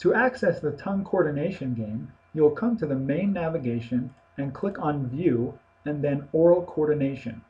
To access the tongue coordination game, you'll come to the main navigation and click on View and then Oral Coordination.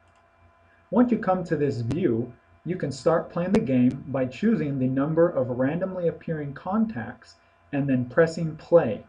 Once you come to this view, you can start playing the game by choosing the number of randomly appearing contacts and then pressing play.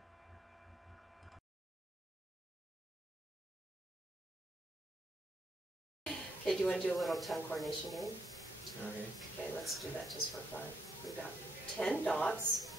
Okay, do you want to do a little tongue coordination game? Okay. Okay, let's do that just for fun. We've got 10 dots,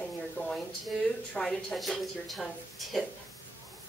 and you're going to try to touch it with your tongue tip.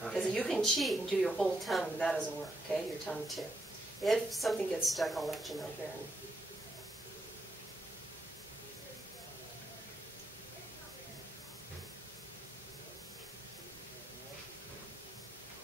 Because Okay. you can cheat and do your whole tongue, but that doesn't work, okay? Your tongue tip. If something gets stuck, I'll let you know then.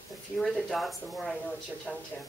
The fewer the dots, the more I know it's your tongue tip.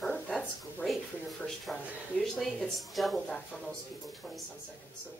Kurt, that's great for your first try. Usually it's double that for most people, 20 some seconds. So